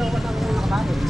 dalawa na ako nakabago.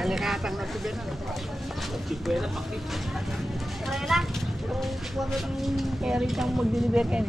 Batang na siya na. Chikwela, pakit. Kaya lang. Huwag mo ang kaya rin siyang mag-deliver kayo.